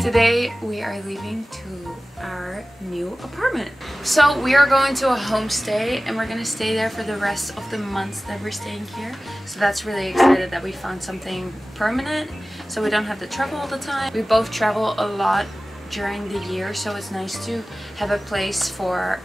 Today we are leaving to our new apartment. So we are going to a homestay and we're gonna stay there for the rest of the months that we're staying here. So that's really excited that we found something permanent so we don't have to travel all the time. We both travel a lot during the year so it's nice to have a place for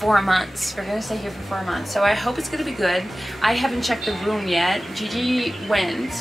four months. We're gonna stay here for four months, so I hope it's gonna be good. I haven't checked the room yet. Gigi went.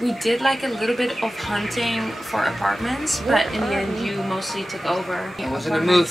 We did like a little bit of hunting for apartments, but in the end, you mostly took over. I was in the mood.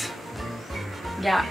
Yeah.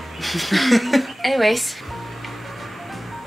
Anyways,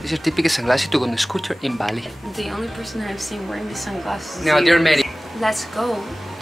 These are typical sunglasses to go on the scooter in Bali. the only person I've seen wearing these sunglasses. No, you. they're many. Let's go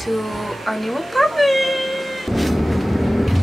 to our new apartment.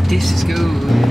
This is good.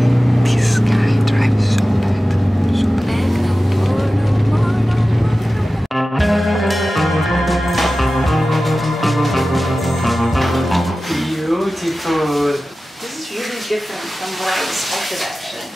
Different from what I expected actually.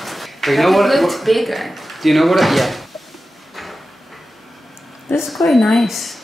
But you Like, know what? it looked what- bigger. Do you know what? I- yeah. This is quite nice.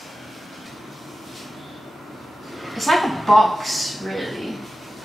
It's like a box, really.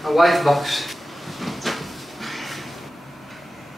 A white box.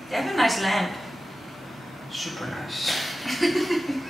They have a nice lamp. Super nice.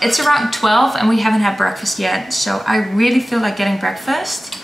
It's around 12 and we haven't had breakfast yet, so I really feel like getting breakfast.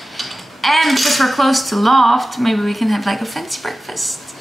And because we're close to Loft, maybe we can have like a fancy breakfast.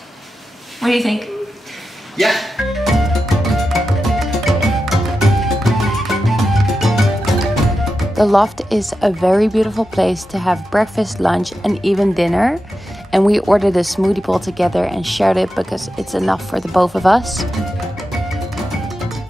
What do you think? Yeah. The Loft is a very beautiful place to have breakfast, lunch, and even dinner. And we ordered a smoothie bowl together and shared it because it's enough for the both of us.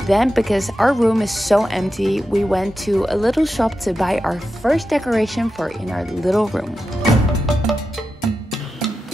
Then, because our room is so empty, we went to a little shop to buy our first decoration for in our little room.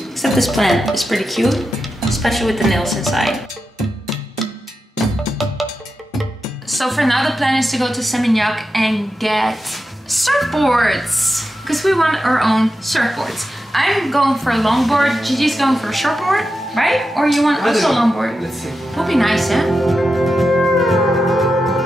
Except this plant is pretty cute, especially with the nails inside. So for now the plan is to go to Seminyak and get surfboards. Because we want our own surfboards. I'm going for a longboard, Gigi's going for a shortboard, right? Or you want also a longboard? Let's see. Would be nice, yeah?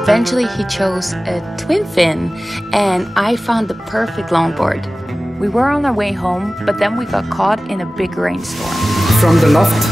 Eventually, he chose a twin fin, and I found the perfect longboard. We were on our way home, but then we got caught in a big rainstorm. From the loft,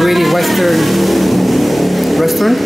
really western restaurant,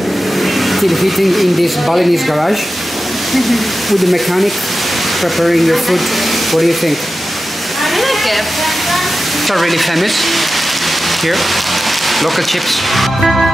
still heating in this Balinese garage with the mechanic preparing your food. What do you think? I like it. It's are really famous here. Local chips.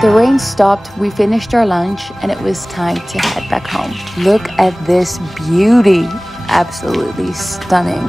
The rain stopped, we finished our lunch, and it was time to head back home. Look at this beauty! Absolutely stunning.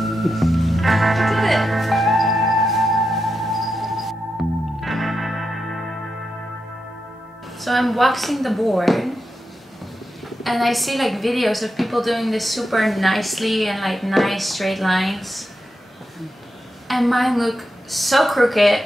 So I'm waxing the board and I see like videos of people doing this super nicely and like nice straight lines. And mine look so crooked.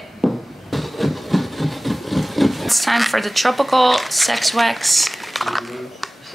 It's time for the tropical sex wax.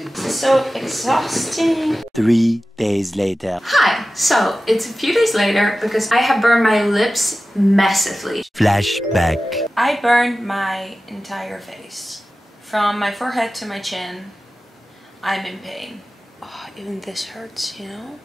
This is so exhausting. Three days later. Hi, so it's a few days later because I have burned my lips massively. Flashback. I burned my entire face. From my forehead to my chin. I'm in pain. Oh, even this hurts, you know?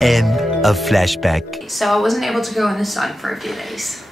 End of flashback. So I wasn't able to go in the sun for a few days.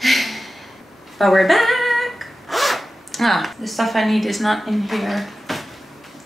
but we're back! Ah, the stuff I need is not in here.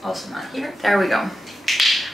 Also not here. There we go.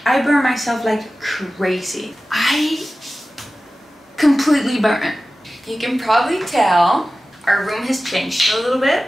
I burn myself like crazy. I completely burn. You can probably tell our room has changed a little bit.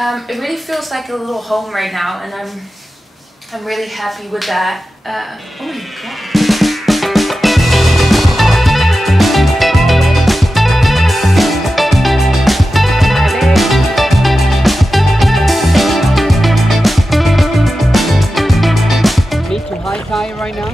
Um, it really feels like a little home right now and I'm I'm really happy with that. Uh, oh my god. High tide right now.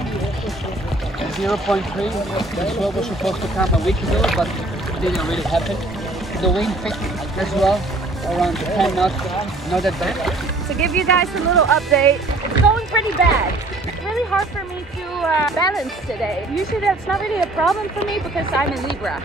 0.3. This what was supposed to come a week ago, but it didn't really happen. The wind picked as well, around 10 knots. Not that bad. To give you guys a little update, it's going pretty bad. It's really hard for me to uh, balance today. Usually that's not really a problem for me because I'm a Libra.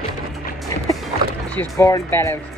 She's born balanced.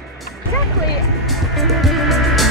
Exactly.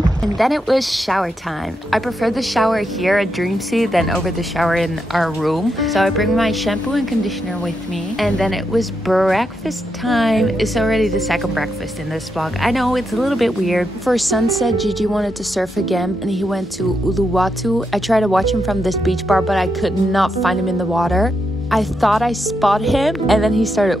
Then it was shower time. I prefer the shower here at Dreamsea than over the shower in our room. So I bring my shampoo and conditioner with me. And then it was breakfast time. It's already the second breakfast in this vlog. I know it's a little bit weird. For sunset, Gigi wanted to surf again and he went to Uluwatu. I tried to watch him from this beach bar, but I could not find him in the water. I thought I spot him and then he started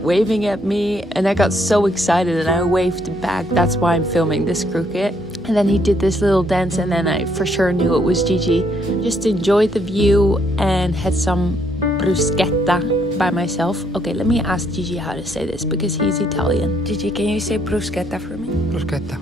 waving at me and I got so excited and I waved back. That's why I'm filming this crooked. And then he did this little dance and then I for sure knew it was Gigi. Just enjoyed the view and had some bruschetta by myself. Okay, let me ask Gigi how to say this because he's Italian. Gigi, can you say bruschetta for me? Bruschetta.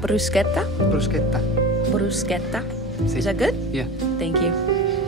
Bruschetta? Bruschetta. Bruschetta. Is that good? Yeah. Thank you.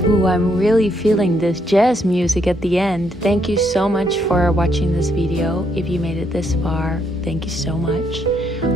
Ooh, I'm really feeling this jazz music at the end. Thank you so much for watching this video. If you made it this far, thank you so much.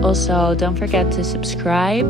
Also, don't forget to subscribe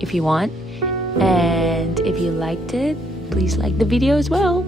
if you want. And if you liked it, please like the video as well.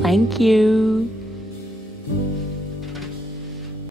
Thank you.